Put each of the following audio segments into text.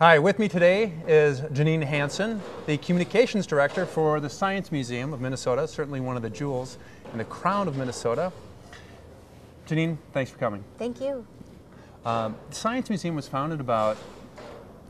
Hi, with me today is Janine Hanson, the Communications Director for the Science Museum of Minnesota, certainly one of the jewels in the crown of Minnesota. Janine, thanks for coming. Thank you. Um, the Science Museum was founded about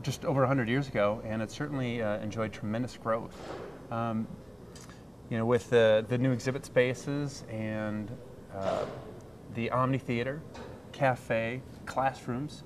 just over 100 years ago, and it certainly uh, enjoyed tremendous growth. Um, you know, with the, the new exhibit spaces and uh, the Omni Theater, cafe, classrooms.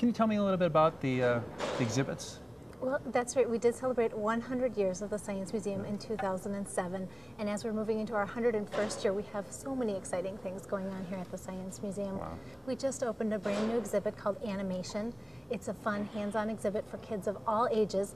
Can you tell me a little bit about the, uh, the exhibits? Well, that's right. We did celebrate 100 years of the Science Museum in 2007. And as we're moving into our 101st year, we have so many exciting things going on here at the Science Museum. Wow. We just opened a brand new exhibit called Animation. It's a fun, hands-on exhibit for kids of all ages.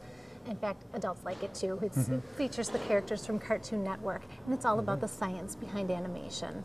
In fact, adults like it too. Mm -hmm. It features the characters from Cartoon Network, and it's all about mm -hmm. the science behind animation.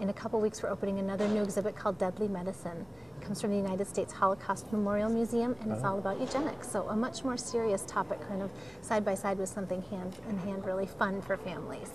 In a couple weeks, we're opening another new exhibit called Deadly Medicine. It comes from the United States Holocaust Memorial Museum, and it's oh. all about eugenics. So a much more serious topic, kind of side by side with something hand in hand, really fun for families.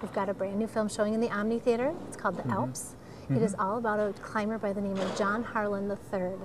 We've got a brand new film showing in the Omni Theater. It's called The mm -hmm. Alps. Mm -hmm. It is all about a climber by the name of John Harlin III.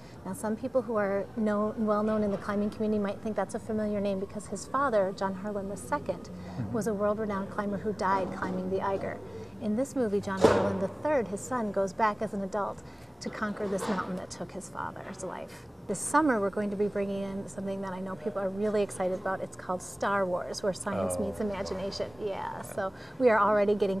Now, some people who are known, well known in the climbing community might think that's a familiar name because his father, John Harlin II, mm -hmm. was a world-renowned climber who died climbing the Eiger. In this movie, John Harlin III, his son, goes back as an adult to conquer this mountain that took his father's life. This summer, we're going to be bringing in something that I know people are really excited about. It's called Star Wars, where science oh. meets imagination. Yeah, so we are already getting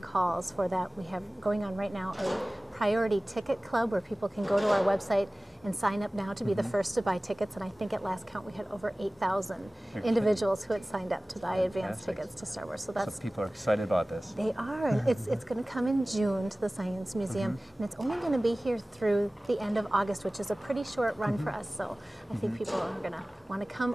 calls for that. We have going on right now a priority ticket club where people can go to our website and sign up now to be mm -hmm. the mm-hmm. first to buy tickets. And I think at last count we had over 8,000 okay. individuals who had signed up to buy advance tickets to Star Wars. So that's so people are excited about this. They are, and it's it's going to come in June to the Science Museum, mm -hmm. and it's only going to be here through the end of August, which is a pretty short run mm -hmm. for us. So I think mm-hmm. people are going to want to come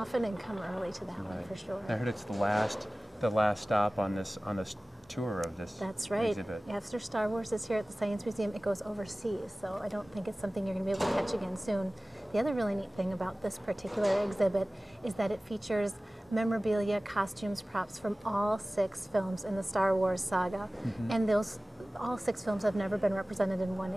often and come early to that right. one for sure. I heard it's the last the last stop on this on this tour of this That's right. exhibit. After Star Wars is here at the Science Museum, it goes overseas, so I don't think it's something you're going to be able to catch again soon. The other really neat thing about this particular exhibit is that it features memorabilia, costumes, props from all six films in the Star Wars saga, mm -hmm. and those all six films have never been represented in one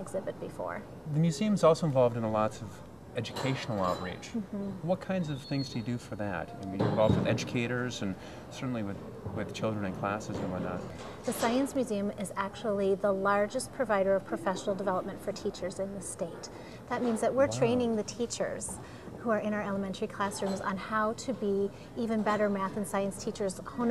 exhibit before. The museum is also involved in a lots of educational outreach. Mm -hmm. What kinds of things do you do for that? I mean, you're involved with educators and certainly with, with children in classes and whatnot. The Science Museum is actually the largest provider of professional development for teachers in the state. That means that we're wow. training the teachers who are in our elementary classrooms on how to be even better math and science teachers, hone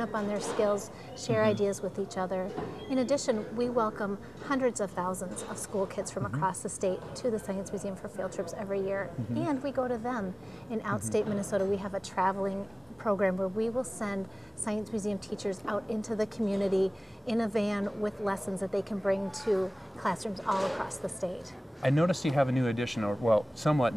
up on their skills, share mm -hmm. ideas with each other. In addition, we welcome hundreds of thousands of school kids from mm -hmm. across the state to the Science Museum for field trips every year, mm -hmm. and we go to them. In outstate mm-hmm. Minnesota, we have a traveling program where we will send Science Museum teachers out into the community in a van with lessons that they can bring to classrooms all across the state. I noticed you have a new addition, or well, somewhat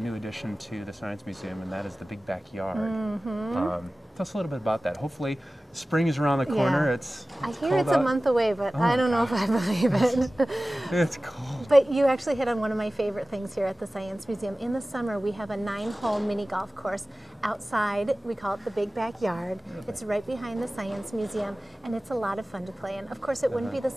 new addition to the Science Museum, and that is the big backyard. Mm -hmm. um, tell us a little bit about that. Hopefully, spring is around the corner. Yeah. It's, it's I hear it's out. a month away, but oh I don't know if I believe it. it's cold. But you actually hit on one of my favorite things here at the Science Museum. In the summer, we have a nine-hole mini golf course outside. We call it the Big Backyard. It's right behind the Science Museum, and it's a lot of fun to play in. Of course, it wouldn't be uh-huh. the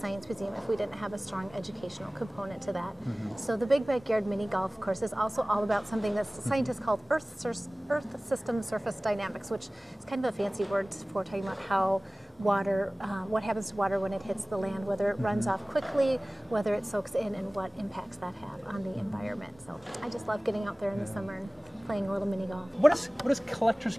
Science Museum if we didn't have a strong educational component to that. Mm -hmm. So the Big Backyard mini golf course is also all about something that scientists call Earth, Earth System Surface Dynamics, which is kind of a fancy word for talking about how water, uh, what happens to water when it hits the land, whether it runs mm-hmm. off quickly, whether it soaks in, and what impacts that have on the environment. So I just love getting out there in the summer and playing a little mini golf. What is what is Collector's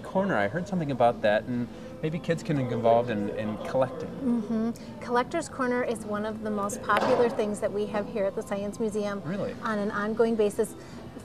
Corner? I heard something about that, and maybe kids can get involved in, in collecting. Mm -hmm. Collector's Corner is one of the most popular things that we have here at the Science Museum really? on an ongoing basis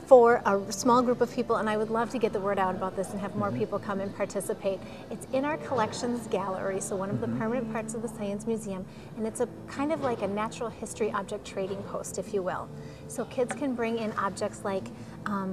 for a small group of people, and I would love to get the word out about this and have more mm -hmm. people come and participate. It's in our collections gallery, so one of the mm -hmm. permanent parts of the Science Museum, and it's a kind of like a natural history object trading post, if you will. So kids can bring in objects like um,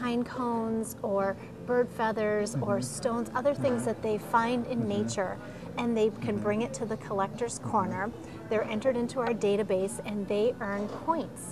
pine cones or bird feathers mm -hmm. or mm-hmm. stones, other things that they find in mm-hmm. nature, and they can bring it to the collector's corner. They're entered into our database and they earn points.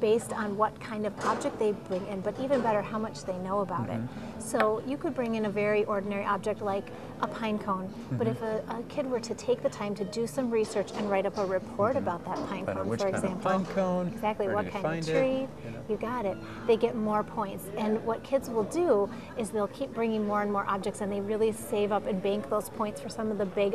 Based on what kind of object they bring in, but even better, how much they know about it. Mm-hmm. So you could bring in a very ordinary object like a pine cone, but if mm-hmm. a, a kid were to take the time to do some research and write up a report mm-hmm. about that pine cone, for example, pine cone, exactly what kind of find it, tree, you know. you got it. They get more points. And what kids will do is they'll keep bringing more and more objects and they really save up and bank those points for some of the big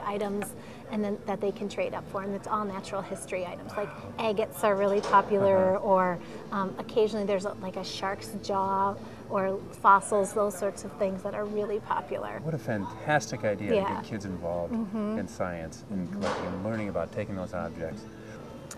items and then that they can trade up for. And it's all natural history items. Like agates are really popular Uh-huh. or um, occasionally there's a, like a shark's jaw or fossils, those sorts of things that are really popular. What a fantastic idea to Yeah. Mm-hmm. get kids involved in science and collecting and learning about taking those objects.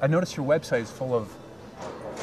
I noticed your website is full of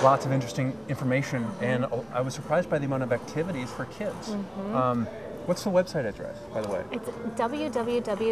lots of interesting information, Mm-hmm. and I was surprised by the amount of activities for kids. Mm-hmm. Um, what's the website address, by the way? It's www.smm.org.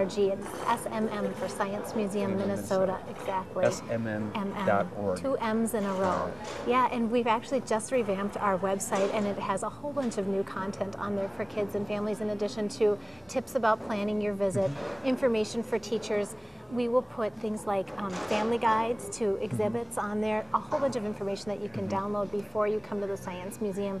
It's SMM for Science Museum Minnesota. Exactly. smm.org. Two M's in a row. Yeah, and we've actually just revamped our website, and it has a whole bunch of new content on there for kids and families, in addition to tips about planning your visit, information for teachers. We will put things like um, family guides to exhibits on there, a whole bunch of information that you can download before you come to the Science Museum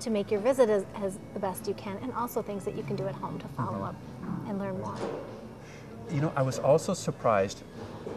to make your visit as, as the best you can, and also things that you can do at home to follow up and learn more. You know, I was also surprised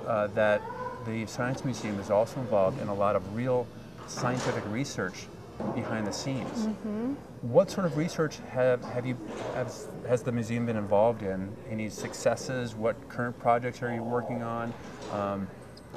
uh, that the Science Museum is also involved in a lot of real scientific research behind the scenes. Mm-hmm. What sort of research have, have you has, has the museum been involved in? Any successes? What current projects are you working on? Um,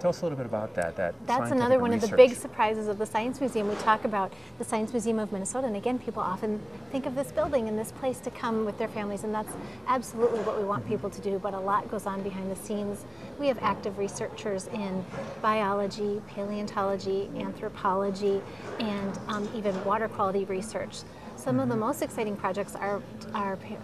tell us a little bit about that. That That's another one of the big surprises of the Science Museum. We talk about the Science Museum of Minnesota, and again, people often think of this building and this place to come with their families, and that's absolutely what we want people to do, but a lot goes on behind the scenes. We have active researchers in biology, paleontology, anthropology, and um, even water quality research. Some of the most exciting projects our, our,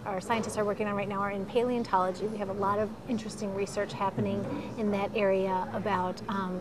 our scientists are working on right now are in paleontology. We have a lot of interesting research happening in that area about um,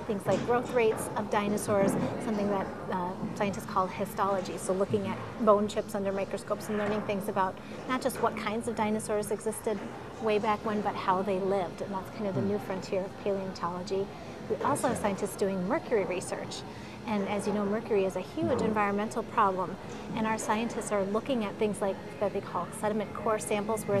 things like growth rates of dinosaurs, something that uh, scientists call histology. So, looking at bone chips under microscopes and learning things about not just what kinds of dinosaurs existed way back when, but how they lived. And that's kind of the new frontier of paleontology. We also have scientists doing mercury research. And as you know, mercury is a huge environmental problem. And our scientists are looking at things like that they call sediment core samples, where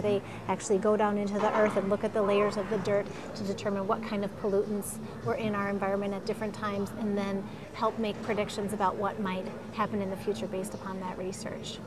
they actually go down into the earth and look at the layers of the dirt to determine what kind of pollutants were in our environment at different times, and then help make predictions about what might happen in the future based upon that research.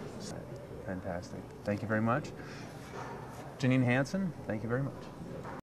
Fantastic. Thank you very much. Janine Hanson, thank you very much.